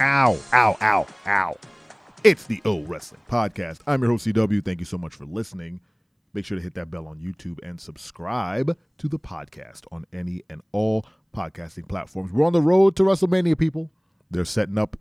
Ow, ow, ow, ow. It's the O Wrestling Podcast. I'm your host, CW. Thank you so much for listening. Make sure to hit that bell on YouTube and subscribe to the podcast on any and all podcasting platforms. We're on the road to WrestleMania, people. They're setting up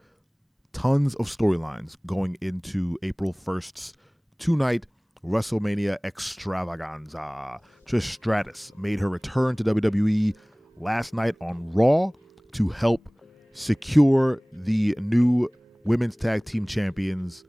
tons of storylines going into April 1st's two night WrestleMania extravaganza. Trish Stratus made her return to WWE last night on Raw to help secure the new women's tag team champions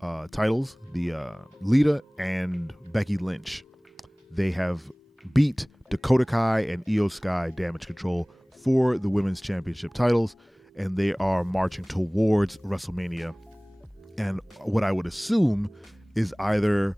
uh, titles, the uh, Lita and Becky Lynch. They have beat Dakota Kai and Iyo Sky Damage Control for the women's championship titles, and they are marching towards WrestleMania. And what I would assume is either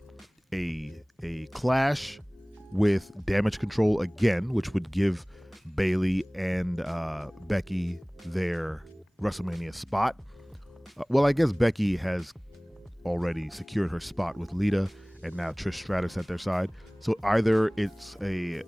a a clash with Damage Control again, which would give Bayley and uh, Becky their WrestleMania spot. Uh, well, I guess Becky has already secured her spot with Lita and now Trish Stratus at their side. So either it's a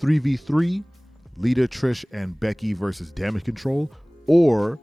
3v3, Lita, Trish, and Becky versus Damage Control, or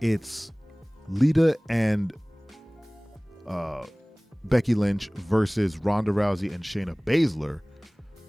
it's Lita and uh, Becky Lynch versus Ronda Rousey and Shayna Baszler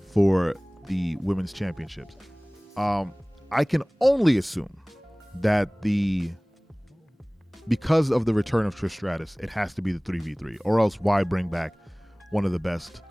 for the women's championships. Um, I can only assume that the because of the return of Trish Stratus, it has to be the 3v3, or else why bring back one of the best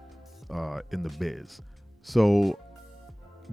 uh, in the biz? So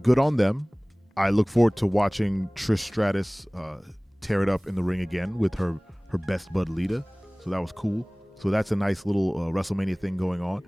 good on them. I look forward to watching Trish Stratus uh, tear it up in the ring again with her her best bud Lita. So that was cool. So that's a nice little uh, WrestleMania thing going on.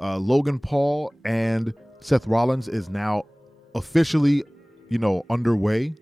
Uh, Logan Paul and Seth Rollins is now officially, you know, underway.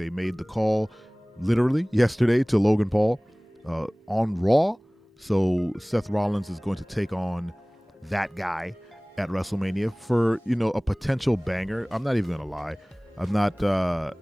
They made the call literally yesterday to Logan Paul uh, on Raw. So Seth Rollins is going to take on that guy at WrestleMania for you know a potential banger. I'm not even gonna lie. I'm not. Uh,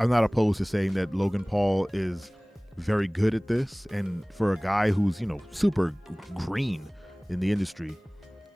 I'm not opposed to saying that Logan Paul is very good at this, and for a guy who's you know super green in the industry,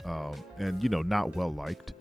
um, and you know not well liked,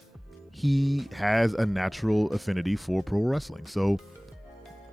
he has a natural affinity for pro wrestling. So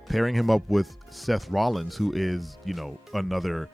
pairing him up with Seth Rollins, who is you know another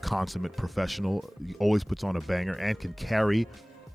consummate professional, he always puts on a banger and can carry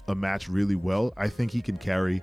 a match really well. I think he can carry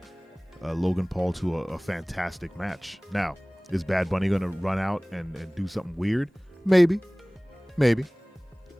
uh, Logan Paul to a, a fantastic match. Now, is Bad Bunny going to run out and, and do something weird? Maybe, maybe.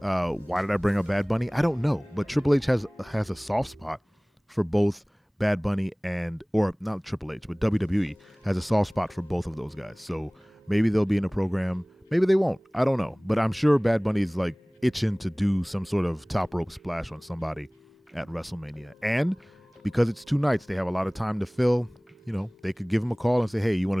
Uh, why did I bring up Bad Bunny? I don't know, but Triple H has has a soft spot for both Bad Bunny and or not Triple H, but WWE has a soft spot for both of those guys. So maybe they'll be in a program, maybe they won't. I don't know, but I'm sure Bad Bunny is like itching to do some sort of top rope splash on somebody at WrestleMania. And because it's two nights, they have a lot of time to fill you know, they could give him a call and say, "Hey, you want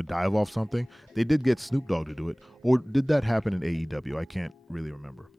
to dive off something?" They did get Snoop Dogg to do it, or did that happen in AEW? I can't really remember.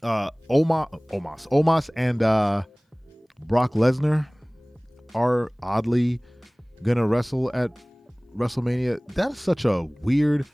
Uh, Omos, Omos, Omos, and uh, Brock Lesnar are oddly gonna wrestle at WrestleMania. That's such a weird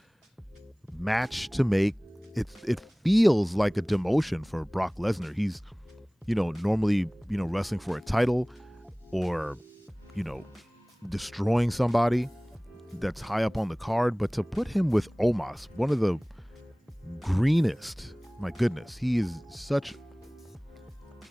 match to make. It it feels like a demotion for Brock Lesnar. He's, you know, normally you know wrestling for a title, or you know destroying somebody that's high up on the card, but to put him with Omos, one of the greenest, my goodness, he is such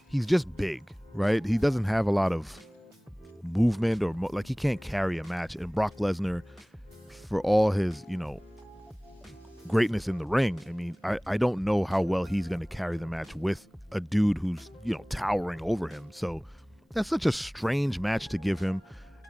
he's just big, right? He doesn't have a lot of movement or mo- like he can't carry a match and Brock Lesnar for all his, you know, greatness in the ring. I mean, I, I don't know how well he's going to carry the match with a dude who's, you know, towering over him. So that's such a strange match to give him.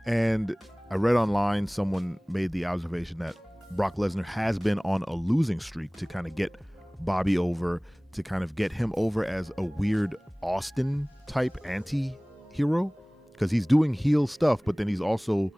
And I read online someone made the observation that Brock Lesnar has been on a losing streak to kind of get Bobby over, to kind of get him over as a weird Austin type anti hero because he's doing heel stuff, but then he's also,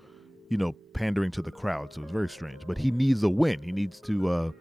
you know, pandering to the crowd. So it's very strange. But he needs a win. He needs to uh,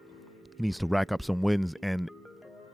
he needs to rack up some wins, and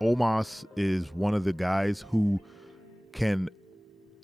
Omos is one of the guys who can,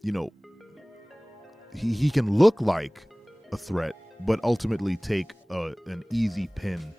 you know, he, he can look like a threat, but ultimately take a, an easy pin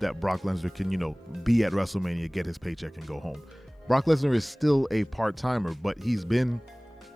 that Brock Lesnar can, you know, be at WrestleMania, get his paycheck, and go home. Brock Lesnar is still a part timer, but he's been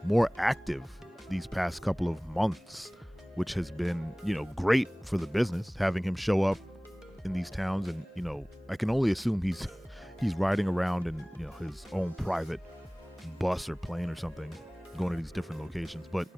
more active these past couple of months, which has been, you know, great for the business. Having him show up in these towns, and you know, I can only assume he's he's riding around in you know his own private bus or plane or something, going to these different locations. But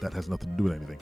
that has nothing to do with anything.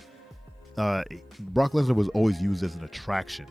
Uh, Brock Lesnar was always used as an attraction,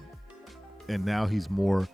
and now he's more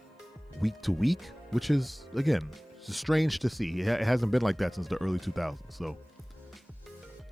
week to week, which is again strange to see. It hasn't been like that since the early 2000s. So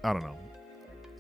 I don't know.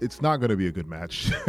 It's not going to be a good match.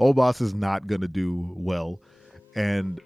Omos is not going to do well, and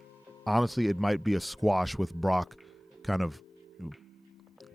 honestly, it might be a squash with Brock kind of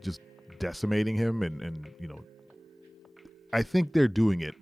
just decimating him and and you know I think they're doing it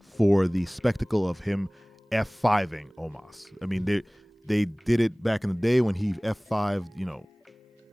for the spectacle of him F5ing Omos. I mean, they they did it back in the day when he F5, you know,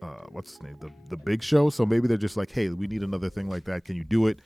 uh, what's his name, the the Big Show. So maybe they're just like, hey, we need another thing like that. Can you do it?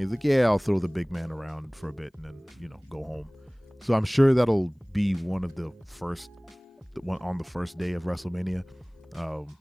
He's like, yeah, I'll throw the big man around for a bit and then you know go home. So I'm sure that'll be one of the first one on the first day of WrestleMania. Um,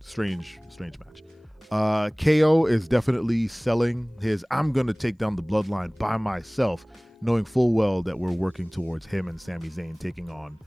strange, strange match. Uh, KO is definitely selling his I'm going to take down the bloodline by myself, knowing full well that we're working towards him and Sami Zayn taking on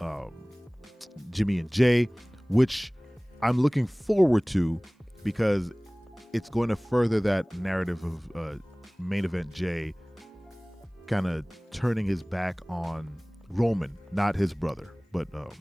um, Jimmy and Jey, which I'm looking forward to because it's going to further that narrative of uh, main event Jey kind of turning his back on Roman, not his brother, but um,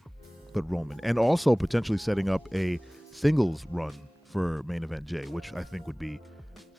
but Roman, and also potentially setting up a singles run for main event Jey, which I think would be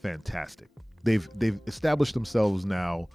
fantastic. They've they've established themselves now.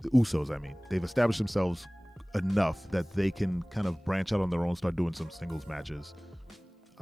The Usos, I mean, they've established themselves enough that they can kind of branch out on their own, start doing some singles matches.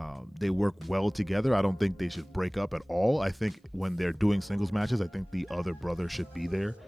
Um, they work well together. I don't think they should break up at all. I think when they're doing singles matches, I think the other brother should be there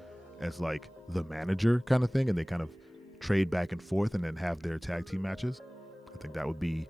as like the manager kind of thing, and they kind of trade back and forth and then have their tag team matches. I think that would be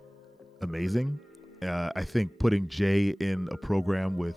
amazing. Uh, I think putting Jey in a program with,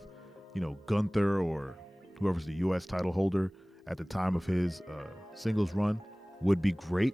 you know, Gunther or whoever's the U.S. title holder at the time of his uh, singles run would be great.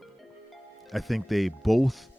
I think they both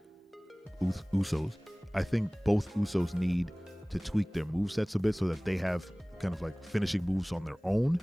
Us- Usos. I think both Usos need to tweak their move sets a bit so that they have kind of like finishing moves on their own.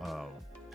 Um,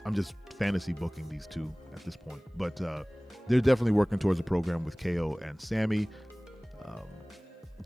I'm just fantasy booking these two at this point, but uh, they're definitely working towards a program with KO and Sami. Um,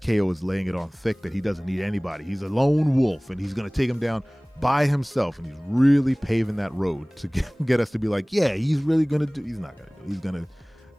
KO is laying it on thick that he doesn't need anybody. He's a lone wolf and he's going to take him down by himself. And he's really paving that road to get, get us to be like, yeah, he's really going to do. He's not going to do. He's going to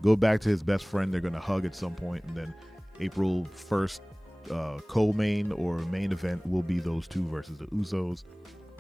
go back to his best friend. They're going to hug at some point, and then April first, uh, co-main or main event will be those two versus the Usos,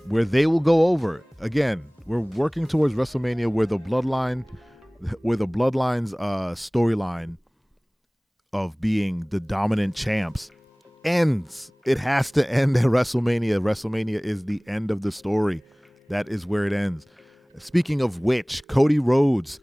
where they will go over. Again, we're working towards WrestleMania, where the bloodline, where the bloodlines uh, storyline of being the dominant champs ends. It has to end at WrestleMania. WrestleMania is the end of the story. That is where it ends. Speaking of which, Cody Rhodes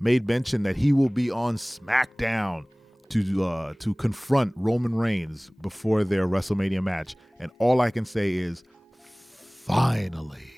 made mention that he will be on SmackDown to uh, to confront Roman Reigns before their WrestleMania match. And all I can say is, finally,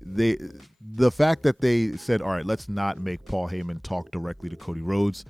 they the fact that they said, all right, let's not make Paul Heyman talk directly to Cody Rhodes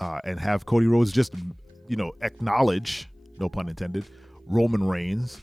uh, and have Cody Rhodes just, you know, acknowledge, no pun intended, Roman Reigns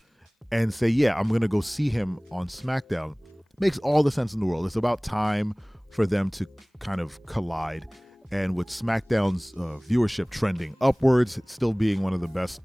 and say, yeah, I'm to go see him on SmackDown makes all the sense in the world. It's about time for them to kind of collide. And with SmackDown's uh, viewership trending upwards, still being one of the best,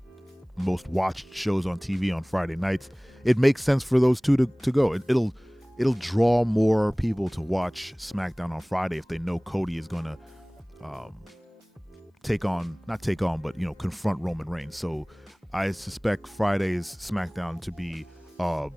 most watched shows on TV on Friday nights, it makes sense for those two to, to go. It, it'll it'll draw more people to watch SmackDown on Friday if they know Cody is going to um, take on, not take on, but you know, confront Roman Reigns. So I suspect Friday's SmackDown to be, uh,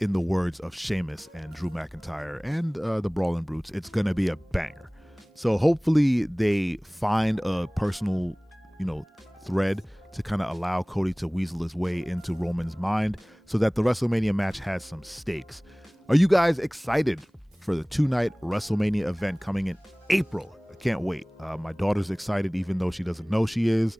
in the words of Sheamus and Drew McIntyre and uh, the Brawling Brutes, it's gonna be a banger. So hopefully they find a personal, you know, thread to kind of allow Cody to weasel his way into Roman's mind so that the WrestleMania match has some stakes. Are you guys excited for the two night WrestleMania event coming in April? I can't wait. Uh, my daughter's excited, even though she doesn't know she is.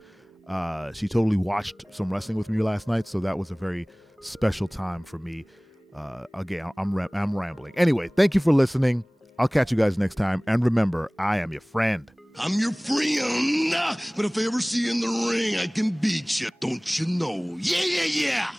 Uh, she totally watched some wrestling with me last night, so that was a very special time for me. Uh, again, I'm I'm rambling. Anyway, thank you for listening. I'll catch you guys next time, and remember, I am your friend. I'm your friend, but if I ever see you in the ring, I can beat you. Don't you know? Yeah, yeah, yeah.